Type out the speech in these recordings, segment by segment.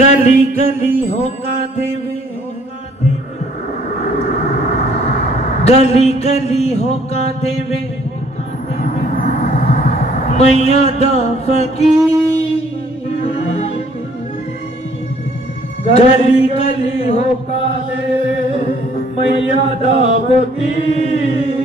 गली गली होगा देवे। गली गली होगा देवे। मैया दा फकीर। गली गली होका दे मैया दा फकीर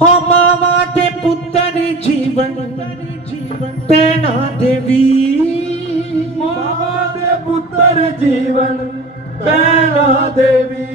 हो मावा दे पुत्र जीवन जीवन पैना देवी। मावा दे पुत्र जीवन पैना देवी।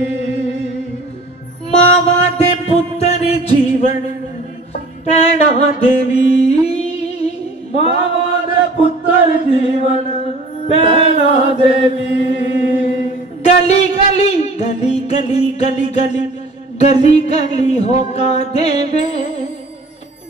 मावा दे पुत्र जीवन पैना देवी। मावा दे पुत्र जीवन पैना देवी। गली गली गली गली गली गली गली गली होका देवे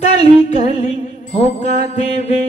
गली गली होका देवे।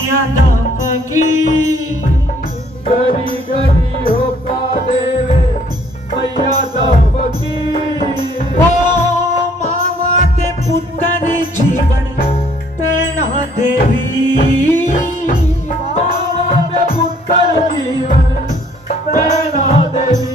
दुनिया दाप गरी गरी होका देवे मैया दाप ओ मावा ते पुत्र जीवन प्रेरणा देवी। मावा ते पुत्र जीवन प्रेरणा देवी।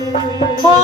ओ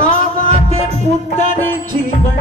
मावा ते पुत्र जीवन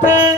प्रेरणा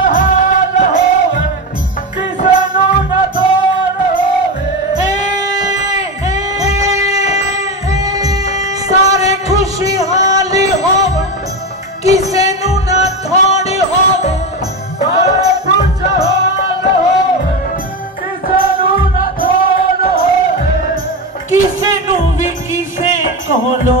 लो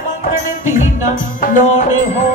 मंगण दीना लोड़ हो।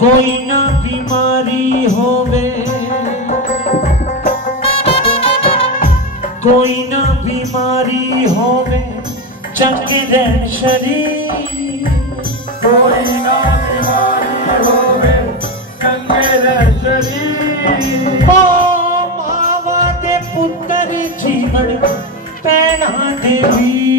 कोई ना बीमारी होवे। कोई ना बीमारी होवे, चंगे रह शरीर। कोई ना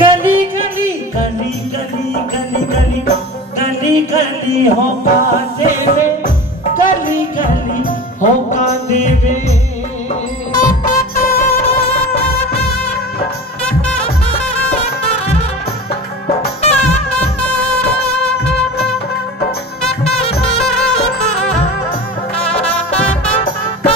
Gali, gali, gali, gali, gali, gali, gali, gali, gali, gali, gali, gali, gali, gali, gali, gali,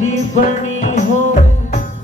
ही बनी हो।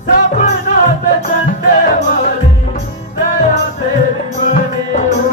सपना तो चंदे वाली दया तेरी हो।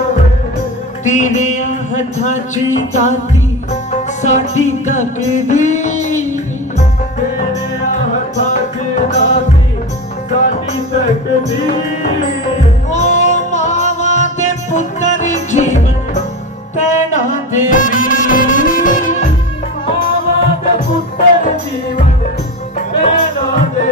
हथा च साड़ी तक भी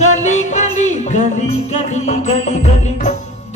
गली गली गली गली गली गली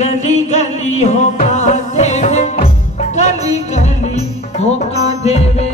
गली गली होका देवे गली गली होका देवे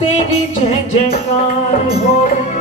तेरी जय जयकार होवे।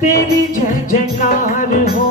तेरी जय जयकार हो।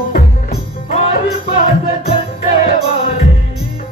हर पद चलने वाले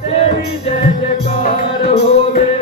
तेरी जय जयकार हो गे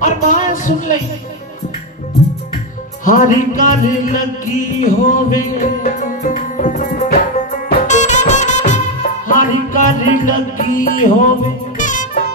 और माँ सुन ले। हर कल लगी होवे। हर कल लगी होवे।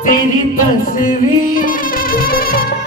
तेरी तस्वीर।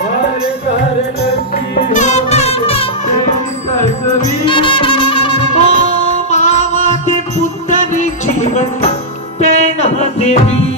हर कल लगी होवे, तेरी तस्वीर। जीवन ते देवी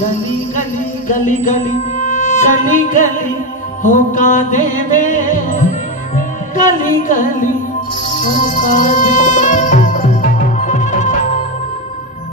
गली गली गली गली गली गली होका दे गली गली होका